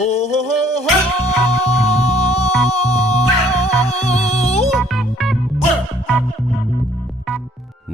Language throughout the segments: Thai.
โอ้โหโหโหเอ้ย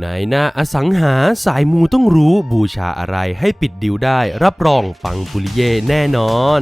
ในหน้าอสังหาสายมูต้องรู้บูชาอะไรให้ปิดดิวได้รับรองปังปุริเย่แน่นอน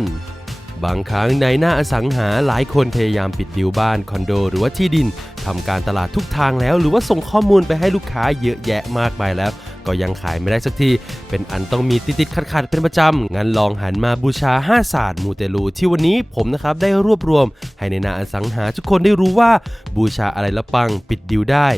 บางครั้งในหน้าอสังหาหลายคนพยายามปิดดิวบ้านคอนโดหรือว่าที่ดินทำการตลาดทุกทางแล้ว หรือว่าส่งข้อมูลไปให้ลูกค้าเยอะแยะมากมายแล้ว ก็ยังขายไม่ได้สักที เป็นอันต้องมีติดๆขัดๆเป็นประจำ งั้นลองหันมาบูชา 5 ศาสตร์มูเตลูที่วันนี้ผมนะครับได้รวบรวม ให้ในนาอสังหาทุกคนได้รู้ว่าบูชาอะไรแล้วปังปิดดิวได้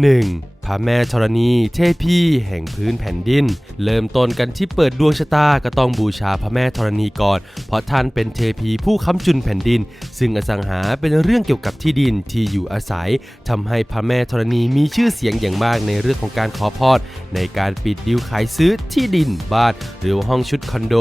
1. พระแม่ธรณีเทพีแห่งพื้นแผ่นดิน เริ่มต้นกันที่เปิดดวงชะตาก็ต้องบูชาพระแม่ธรณีก่อน เพราะท่านเป็นเทพีผู้ค้ำจุนแผ่นดิน ซึ่งอสังหาเป็นเรื่องเกี่ยวกับที่ดินที่อยู่อาศัยทำให้พระแม่ธรณีมีชื่อเสียงอย่างมากในเรื่องของการขอพรในการปิดดิวขายซื้อที่ดินบ้านหรือห้องชุดคอนโด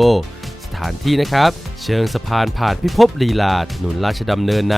สถานที่นะครับ เชิงสะพานผ่านพิภพลีลาถนนราชดำเนินใน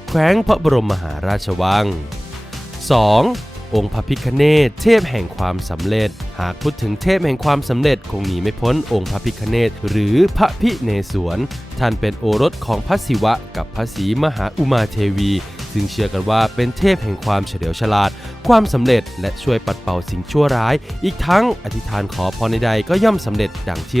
แขวงพระบรมมหาราชวัง 2. องค์พระพิคเนศเทพแห่งความสำเร็จ หากพูดถึงเทพแห่งความสำเร็จคงหนีไม่พ้นองค์พระพิคเนศหรือพระพิเนศวร ท่านเป็นโอรสของพระศิวะ กับพระศรีมหาอุมาเทวีซึ่งเชื่อกันว่าเป็นเทพแห่งความเฉลียวฉลาด ความสำเร็จและช่วยปัดเป่าสิ่งชั่วร้าย อีกทั้งอธิษฐานขอพรใดๆก็ย่อมสำเร็จดังที่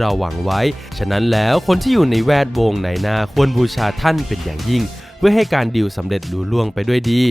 เราหวังไว้ ฉะนั้นแล้วคนที่อยู่ในแวดวงในหน้าควรบูชาท่านเป็นอย่างยิ่ง เพื่อให้การดิวสำเร็จลุล่วงไปด้วยดี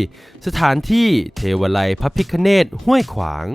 สถานที่เทวไลพระพิคเนตห้วยขวาง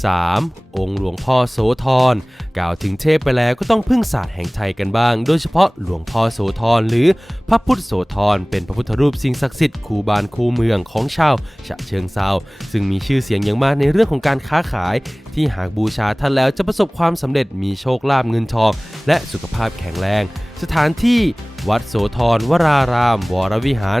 3. องค์หลวงพ่อโสธรกล่าวถึงเทพไปแล้วก็ต้องพึ่งศาสตร์แห่งไทยกันบ้าง โดยเฉพาะหลวงพ่อโสธรหรือพระพุทธโสธรเป็นพระพุทธรูปสิ่งศักดิ์สิทธิ์คูบานคูเมืองของชาวฉะเชิงเซาซึ่งมีชื่อเสียงอย่างมากในเรื่องของการค้าขาย ที่หากบูชาท่านแล้วจะประสบความสำเร็จมีโชคลาภเงินทอง และสุขภาพแข็งแรง สถานที่วัดโสธรวราราม วรวิหาร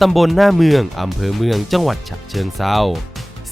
ตำบลหน้าเมือง อำเภอเมือง จังหวัดฉะเชิงเซา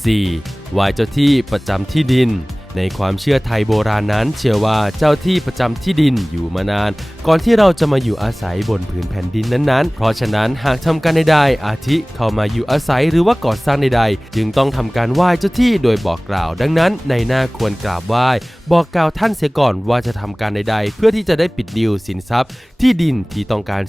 4. วายเจ้าที่ประจำที่ดิน ในความเชื่อไทยโบราณนั้นเชื่อว่าเจ้าที่ประจำที่ดินอยู่มานาน ก่อนที่เราจะมาอยู่อาศัยบนผืนแผ่นดินนั้นๆ เพราะฉะนั้นหากทำการใดๆอาทิเข้ามาอยู่อาศัยหรือว่าก่อสร้างใดๆ จึงต้องทำการไหว้เจ้าที่โดยบอกกล่าว ดังนั้นในหน้าควรกราบไหว้ บอกกล่าวท่านเสียก่อนว่าจะทำการใดๆ เพื่อที่จะได้ปิดดีลสินทรัพย์ ที่ดินที่ต้องการ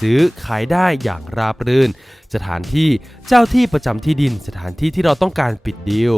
ซื้อขายได้อย่างราบรื่น สถานที่เจ้าที่ประจำที่ดินสถานที่ที่เราต้องการปิดดีล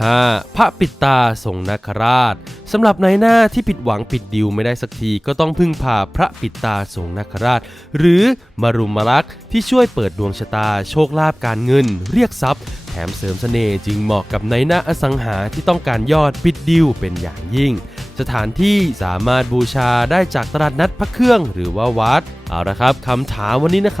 5. พระปิดตาทรงนาคราชสำหรับนายหน้าที่ผิดหวังปิดดิวไม่ได้สักที ก็ต้องพึ่งพาพระปิดตาทรงนาคราช หรือมารุมมรักที่ช่วยเปิดดวงชะตา โชคลาภการเงิน เรียกทรัพย์ แถมเสริมเสน่ห์จึงเหมาะกับนายหน้าอสังหาที่ต้องการยอดปิดดิวเป็นอย่างยิ่ง สถานที่สามารถบูชาได้จากตลาดนัดพระเครื่องหรือว่าวัด เอาละครับคำถามวันนี้นะค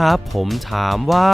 รับ ผมถามว่า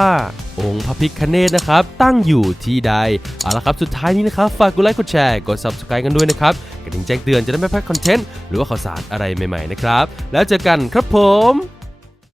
องค์พระพิคเนตนะครับ ตั้งอยู่ที่ใด เอาละครับสุดท้ายนี้นะครับ ฝากกดไลค์กดแชร์กด subscribe กันด้วยนะครับกระดิ่งแจ้งเตือนจะได้ไม่พลาดคอนเทนต์หรือว่าข่าวสารอะไรใหม่ๆนะครับ แล้วเจอกันครับผม